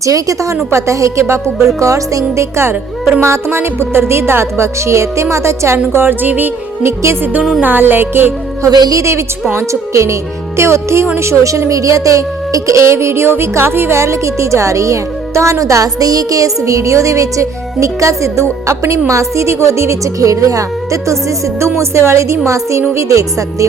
ਜਿਵੇਂ ਕਿ ਤੁਹਾਨੂੰ ਪਤਾ ਹੈ ਕਿ ਬਾਪੂ ਬਲਕੌਰ ਸਿੰਘ ਦੇ ਘਰ ਪ੍ਰਮਾਤਮਾ ਨੇ ਪੁੱਤਰ ਦੀ ਦਾਤ ਬਖਸ਼ੀ ਹੈ ਤੇ ਮਾਤਾ ਚਰਨ ਕੌਰ ਜੀ ਵੀ ਨਿੱਕੇ ਸਿੱਧੂ ਨੂੰ ਨਾਲ ਲੈ ਕੇ ਹਵੇਲੀ ਦੇ ਵਿੱਚ ਪਹੁੰਚ ਚੁੱਕੇ ਨੇ ਤੇ ਉੱਥੇ ਹੁਣ ਸੋਸ਼ਲ ਮੀਡੀਆ ਤੇ ਇੱਕ ਇਹ ਵੀਡੀਓ ਵੀ ਕਾਫੀ ਵਾਇਰਲ ਕੀਤੀ ਜਾ ਰਹੀ ਹੈ। ਤੁਹਾਨੂੰ ਦੱਸ ਦਈਏ ਕਿ ਇਸ ਵੀਡੀਓ ਦੇ ਵਿੱਚ ਨਿੱਕਾ ਸਿੱਧੂ ਆਪਣੀ ਮਾਸੀ ਦੀ ਗੋਦੀ ਵਿੱਚ ਖੇਡ ਰਿਹਾ ਤੇ ਤੁਸੀਂ ਸਿੱਧੂ ਮੂਸੇਵਾਲੇ ਦੀ ਮਾਸੀ ਨੂੰ ਵੀ ਦੇਖ ਸਕਦੇ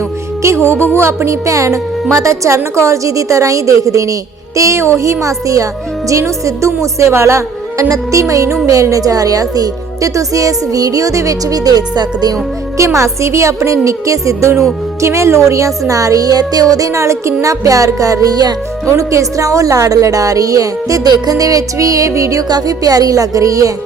ਹੋ ਕਿ ਹੂਬਹੂ ਆਪਣੀ ਭੈਣ ਮਾਤਾ ਚਰਨ ਕੌਰ ਜੀ ਦੀ ਤਰ੍ਹਾਂ ਹੀ ਦੇਖਦੇ ਨੇ। ਤੇ ਉਹੀ ਮਾਸੀ ਆ ਜਿਹਨੂੰ ਸਿੱਧੂ ਮੂਸੇਵਾਲਾ 29 ਮਈ ਨੂੰ ਮਿਲਣ ਜਾ ਰਿਹਾ ਸੀ ਤੇ ਤੁਸੀਂ ਇਸ ਵੀਡੀਓ ਦੇ ਵਿੱਚ ਵੀ ਦੇਖ ਸਕਦੇ ਹੋ ਕਿ ਮਾਸੀ ਵੀ ਆਪਣੇ ਨਿੱਕੇ ਸਿੱਧੂ ਨੂੰ ਕਿਵੇਂ ਲੋਰੀਆਂ ਸੁਣਾ ਰਹੀ ਹੈ ਤੇ ਉਹਦੇ ਨਾਲ ਕਿੰਨਾ ਪਿਆਰ ਕਰ ਰਹੀ ਹੈ, ਉਹਨੂੰ ਕਿਸ ਤਰ੍ਹਾਂ ਉਹ ਲਾੜ ਲੜਾ ਰਹੀ ਹੈ ਤੇ ਦੇਖਣ ਦੇ ਵਿੱਚ ਵੀ ਇਹ ਵੀਡੀਓ ਕਾਫੀ ਪਿਆਰੀ ਲੱਗ ਰਹੀ ਹੈ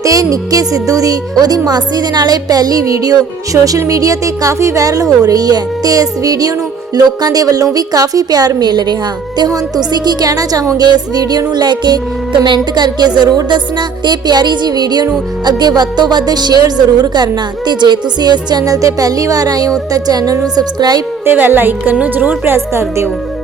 ਤੇ ਨਿੱਕੇ ਸਿੱਧੂ ਦੀ, ਉਹਦੀ ਮਾਸੀ ਦੇ ਨਾਲ ਇਹ ਪਹਿਲੀ ਵੀਡੀਓ ਸੋਸ਼ਲ ਮੀਡੀਆ ਤੇ ਕਾਫੀ ਵਾਇਰਲ ਹੋ ਰਹੀ ਹੈ ਤੇ ਇਸ ਵੀਡੀਓ ਨੂੰ ਲੋਕਾਂ ਦੇ ਵੱਲੋਂ ਵੀ ਕਾਫੀ ਪਿਆਰ ਮਿਲ ਰਿਹਾ। ਤੇ ਹੁਣ ਤੁਸੀਂ ਕੀ ਕਹਿਣਾ ਚਾਹੋਗੇ ਇਸ ਵੀਡੀਓ ਨੂੰ ਲੈ ਕੇ? ਕਮੈਂਟ ਕਰਕੇ ਜ਼ਰੂਰ ਦੱਸਣਾ। ਤੇ ਪਿਆਰੀ ਜੀ ਵੀਡੀਓ ਨੂੰ ਅੱਗੇ ਵੱਧ ਤੋਂ ਵੱਧ ਸ਼ੇਅਰ ਜ਼ਰੂਰ ਕਰਨਾ ਤੇ ਜੇ ਤੁਸੀਂ ਇਸ ਚੈਨਲ ਤੇ ਪਹਿਲੀ ਵਾਰ ਆਏ ਹੋ ਤਾਂ ਚੈਨਲ ਨੂੰ ਸਬਸਕ੍ਰਾਈਬ ਤੇ ਬੈਲ ਆਈਕਨ ਨੂੰ ਜ਼ਰੂਰ ਪ੍ਰੈਸ ਕਰ ਦਿਓ।